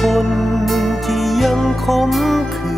คนที่ยังคมคื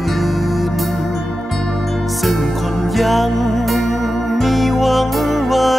น ซึ่งคนยังมีหวังไว้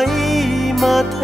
มาแท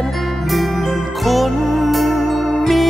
นหนึ่งคน มี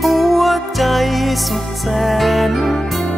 หัวใจสุขแสน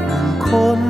หนึ่งคน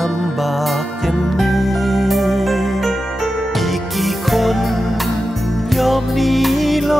ลำบากยังมีอีกกี่คนยอมหนีโล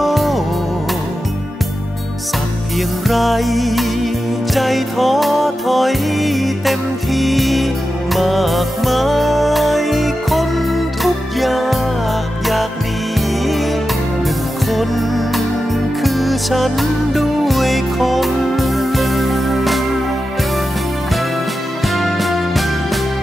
กสักเพียงไร ใจท้อถอยเต็มทีมากมายคนทุกข์ยากอยากหนีหนึ่งคนคือฉันด้วยคน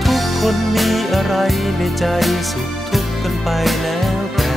ทุกคนมีอะไรในใจสุขทุกข์กันไปแล้วแต่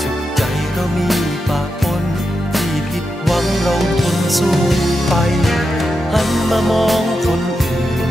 สุขใจเรามีปะปนที่ผิดหวังเราทนสู้ไป มองคนอื่น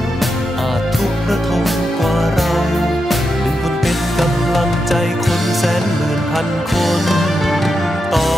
อาจทุกข์ระทมกว่าเราหนึ่งคนเป็นกำลังใจคนแสนหมื่นพันคนต่อ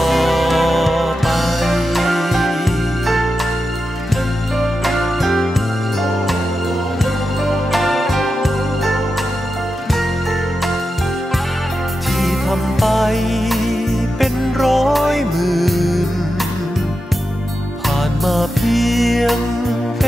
ไป ที่ทำไปเป็นร้อยหมื่นผ่านมาเพียง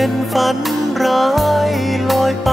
เป็นฝันร้ายลอยไป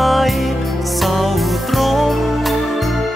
เศร้าตรม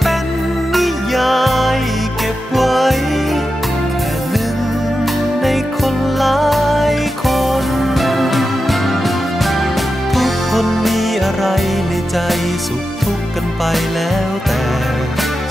เป็นนิยายเก็บไว้ แค่หนึ่งในคนหลายคน ทุกคนมีอะไรในใจสุขทุกข์กันไปแล้วแต่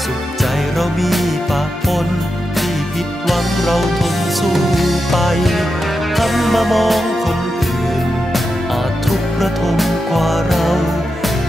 สุขใจเรามีปะปนที่ผิดหวังเราทนสู้ไปหันมามอง ทุกข์ระทมกว่าเรา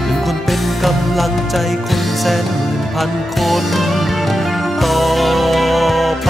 หนึ่งคนเป็นกำลังใจคนแสนหมื่นพันคน ต่อไป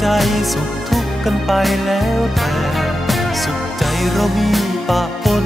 ใจสุขทุกข์กันไปแล้วแต่สุข เรามีปะปน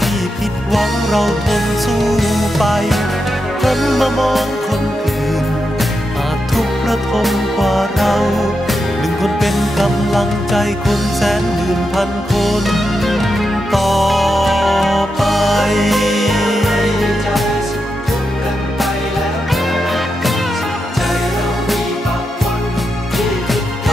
ที่ผิดหวังเราทนสู้ไปหันมามองคนอื่นอาจทุกข์ระทมกว่าเรา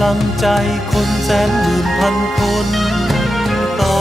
ำลังใจคนแสนหมื่นพันคนต่อ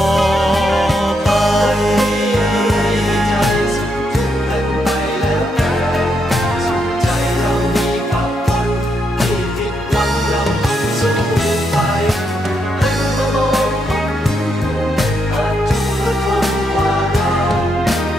ไป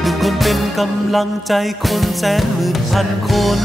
หนึ่งคนเป็นกำลังใจคนแสนหมื่นพันคน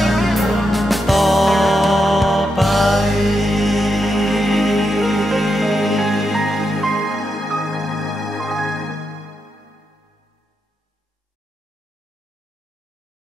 ต่อ